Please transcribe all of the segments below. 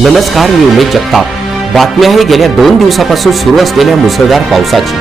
नमस्कार मी उमेश जगताप. बातमी आहे गेल्या दोन दिवसापासून सुरू असलेल्या मुसळधार पावसाची.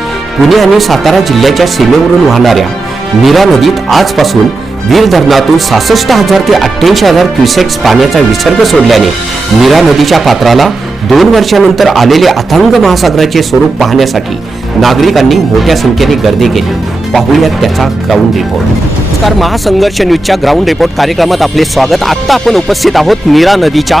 पुणे आणि सातारा जिल्ह्याच्या सीमेवरून वाहणाऱ्या मीरा नदीत आजपासून वीर धरणातून सहासष्ट हजार ते अठ्ठ्याऐंशी हजार क्युसेक्स पाण्याचा विसर्ग सोडल्याने मीरा नदीच्या पात्राला दोन वर्षानंतर आलेले अथांग महासागराचे स्वरूप पाहण्यासाठी नागरिकांनी मोठ्या संख्येने गर्दी केली. पाहूयात त्याचा ग्राउंड रिपोर्ट नमस्कार महासंघर्ष न्यूजच्या ग्राउंड रिपोर्ट कार्यक्रमात आपले स्वागत. आत्ता आपण उपस्थित आहोत नीरा नदीच्या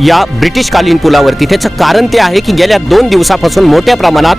या ब्रिटिशकालीन पुलावरती त्याचं कारण ते आहे की गेल्या दोन दिवसापासून मोठ्या प्रमाणात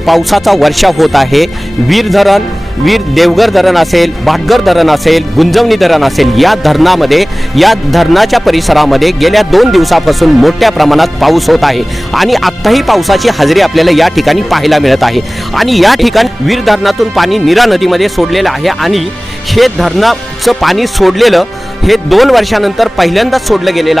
पावसाचा वर्षा होत आहे. वीर धरण वीर देवघर धरण असेल भाटघर धरण असेल गुंजवणी धरण असेल या धरणामध्ये या धरणाच्या परिसरामध्ये गेल्या दोन दिवसापासून मोठ्या प्रमाणात पाऊस होत आहे. आणि आत्ताही पावसाची हजेरी आपल्याला या ठिकाणी पाहायला मिळत आहे. आणि या ठिकाणी वीर धरणातून पाणी नीरा नदीमध्ये सोडलेलं आहे आणि हे धरणाचं पाणी सोडलेलं हे दोन वर्षानंतर पहिल्यांदाच सोडलं गेलेलं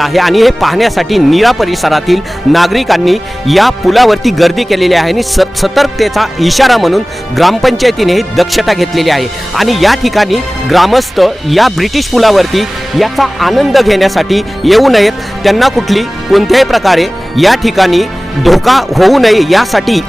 आहे आणि हे पाहण्यासाठी नीरा परिसरातील नागरिकांनी या पुलावरती गर्दी केलेली आहे आणि स सतर्कतेचा इशारा म्हणून ग्रामपंचायतीने ही दक्षता घेतलेली आहे. आणि या ठिकाणी ग्रामस्थ या ब्रिटिश पुलावरती याचा आनंद घेण्यासाठी येऊ नयेत. त्यांना कुठली कोणत्याही प्रकारे या ठिकाणी धोका होऊ नये यासाठी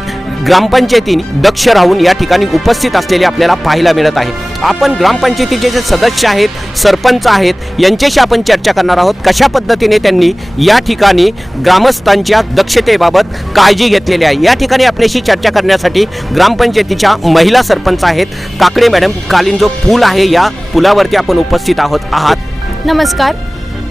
ग्रामपंचायतीने दक्ष राहून या ठिकाणी उपस्थित असलेले आपल्याला पाहायला मिळत आहे. आपण ग्रामपंचायतीचे जे सदस्य आहेत सरपंच आहेत यांच्याशी आपण चर्चा करणार आहोत. कशा पद्धतीने त्यांनी या ठिकाणी ग्रामस्थांच्या दक्षतेबाबत काळजी घेतलेली आहे? या ठिकाणी आपल्याशी चर्चा करण्यासाठी ग्रामपंचायतीच्या महिला सरपंच आहेत. काकडे मॅडम कालीन जो पूल आहे या पुलावरती आपण उपस्थित आहोत आहात. नमस्कार.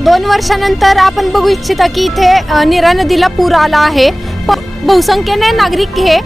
दोन वर्षानंतर आपण बघू इच्छिता की इथे निरा नदीला पूर आला आहे. प बहुसंख्येने नागरिक हे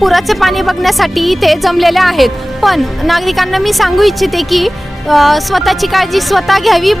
पुराचे पाणी बघण्यासाठी इथे जमलेले आहेत. पण नागरिकांना मी सांगू इच्छिते की स्वतःची काळजी स्वतः घ्यावी.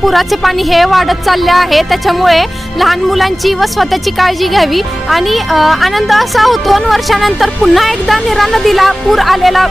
पुराचे पाणी हे वाढत चालले आहे. त्याच्यामुळे लहान मुलांची व स्वतःची काळजी घ्यावी. आणि आनंद असा होतो दोन वर्षानंतर पुन्हा एकदा निरा नदीला पूर आलेला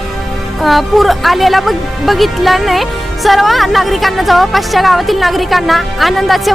पूर आलेला बघ बघितल्याने सर्व नागरिकांना जवळपासच्या गावातील नागरिकांना आनंदाचे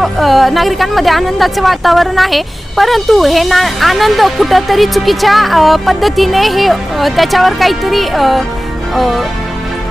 नागरिकांमध्ये आनंदाचे वातावरण आहे. परंतु हे ना आनंद कुठंतरी चुकीच्या पद्धतीने हे त्याच्यावर काहीतरी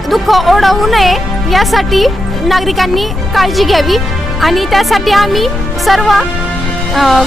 दुःख ओढवू नये यासाठी नागरिकांनी काळजी घ्यावी. आणि त्यासाठी आम्ही सर्व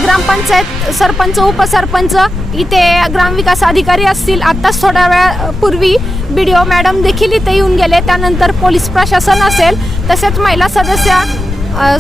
ग्रामपंचायत सरपंच उपसरपंच इथे ग्रामविकास अधिकारी असतील. आत्ताच थोड्या वेळापूर्वी बी डी ओ मॅडम देखील इथे येऊन गेले. त्यानंतर पोलीस प्रशासन असेल तसेच महिला सदस्य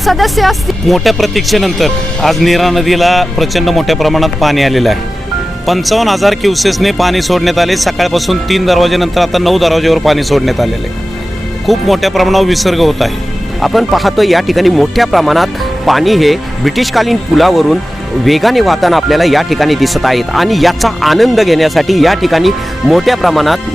सदस्य असतील. मोठ्या प्रतीक्षेनंतर आज नीरा नदीला प्रचंड मोठ्या प्रमाणात पाणी आलेलं आहे. पंचावन्न हजार क्युसेसने पाणी सोडण्यात आले. सकाळपासून तीन दरवाजेनंतर आता नऊ दरवाजेवर पाणी सोडण्यात आलेलं आहे. खूप मोठ्या प्रमाणावर विसर्ग होत आहे. आपण पाहतो या ठिकाणी मोठ्या प्रमाणात पाणी हे ब्रिटिशकालीन पुलावरून वेगाने वाहताना आपल्याला या ठिकाणी दिसत आहेत. आणि याचा आनंद घेण्यासाठी या ठिकाणी मोठ्या प्रमाणात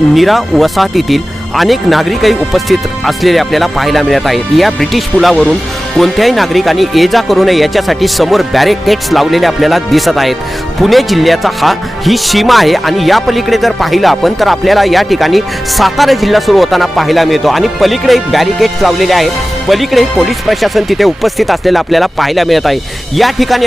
निरा वसाहतीतील अनेक नागरिकही उपस्थित असलेले आपल्याला पाहायला मिळत आहेत या ब्रिटिश पुलावरून कोणत्याही नागरिकांनी ये जा करू नये याच्यासाठी समोर बॅरिकेड्स लावलेले आपल्याला दिसत आहेत. पुणे जिल्ह्याचा हा ही सीमा आहे आणि या पलीकडे जर पाहिलं आपण तर आपल्याला या ठिकाणी सातारा जिल्हा सुरू होताना पाहायला मिळतो. आणि पलीकडे बॅरिकेड्स लावलेले आहेत. पलीकडे पोलीस प्रशासन तिथे उपस्थित असलेलं आपल्याला पाहायला मिळत आहे. या ठिकाणी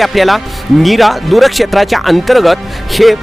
आपल्याला नीरा दूरक्षेत्राच्या अंतर्गत हे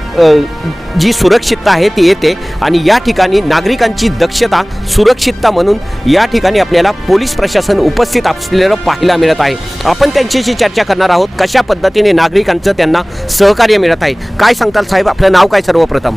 जी सुरक्षितता आहे ती येते आणि या ठिकाणी नागरिकांची दक्षता सुरक्षितता म्हणून या ठिकाणी आपल्याला पोलीस प्रशासन उपस्थित असलेलं पाहायला मिळत आहे. आपण त्यांच्याशी चर्चा करणार आहोत कशा पद्धतीने नागरिकांचं त्यांना सहकार्य मिळत आहे. काय सांगताल साहेब? आपलं नाव काय सर्वप्रथम?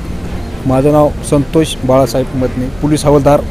माझं नाव संतोष बाळासाहेब मदने पोलीस हवालदार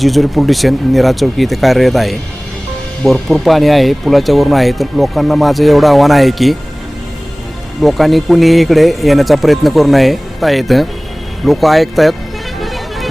जिजुरी पोलीस स्टेशन निरा चौकी इथे कार्यरत आहे. भरपूर पाणी आहे पुलाच्या वरून आहे तर लोकांना माझं एवढं आव्हान आहे की लोकांनी कुणी इकडे येण्याचा प्रयत्न करू नये. आहेत लोक ऐकतात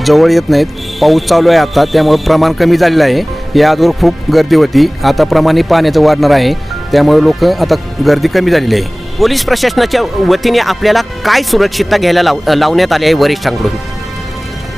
जवळ येत नाहीत. पाऊस चालू आहे आता त्यामुळे प्रमाण कमी झालेलं आहे. या अगोदर खूप गर्दी होती. आता प्रमाणे पाण्याचं वाढणार आहे. त्यामुळे लोक आता गर्दी कमी झालेली आहे. पोलीस प्रशासनाच्या वतीने आपल्याला काय सुरक्षितता घ्यायला लाव लावण्यात आली आहे वरिष्ठांकडून?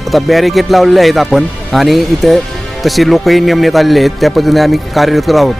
आता बॅरिकेड लावलेले आहेत आपण आणि इथे तसे लोकही नेमण्यात आलेले आहेत. त्या पद्धतीने आम्ही कार्यरत आहोत.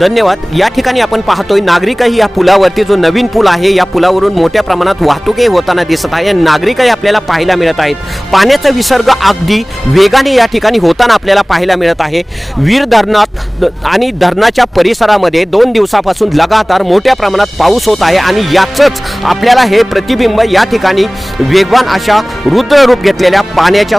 धन्यवाद. या ठिकाणी आपण पाहतोय नागरिकही या पुलावरती जो नवीन पूल आहे या पुलावरून मोठ्या प्रमाणात वाहतूकही होताना दिसत आहे. नागरिकही आपल्याला पाहायला मिळत आहेत. पाण्याचा विसर्ग अगदी वेगाने या ठिकाणी होताना आपल्याला पाहायला मिळत आहे. वीर धरणात द- आणि धरणाच्या परिसरामध्ये दोन दिवसापासून लगातार मोठ्या प्रमाणात पाऊस होत आहे. आणि याचंच आपल्याला हे प्रतिबिंब या ठिकाणी वेगवान अशा रुद्र रूप घेतलेल्या पाण्याच्या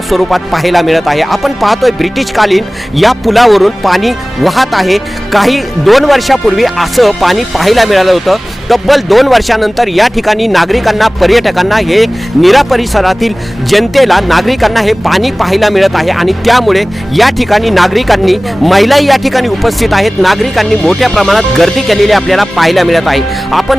स्वरूपात पाहायला मिळत आहे. आपण पाहतोय ब्रिटिशकालीन या पुलावरून पाणी वाहत आहे. काही दोन वर्षापूर्वी असं पाणी पाहायला मिळालं होतं. तब्बल दोन वर्षानंतर या ठिकाणी नागरिकांना पर्यटकांना हे निरा परिसरातील जनतेला नागरिकांना हे पाणी पाहायला मिळत आहे आणि त्यामुळे या ठिकाणी नागरिकांनी महिलाही या ठिकाणी उपस्थित आहेत. नागरिकांनी मोठ्या प्रमाणात गर्दी केलेली आपल्याला पाहायला मिळत आहे. आपण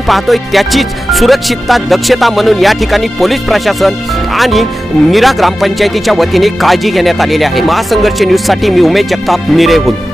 पाहतोय त्याचीच सुरक्षितता दक्षता म्हणून या ठिकाणी पोलीस प्रशासन आणि निरा ग्रामपंचायतीच्या वतीने काळजी घेण्यात आलेली आहे. महासंघर्ष न्यूजसाठी मी उमेश जगताप निरेहून.